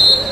เ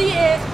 the air.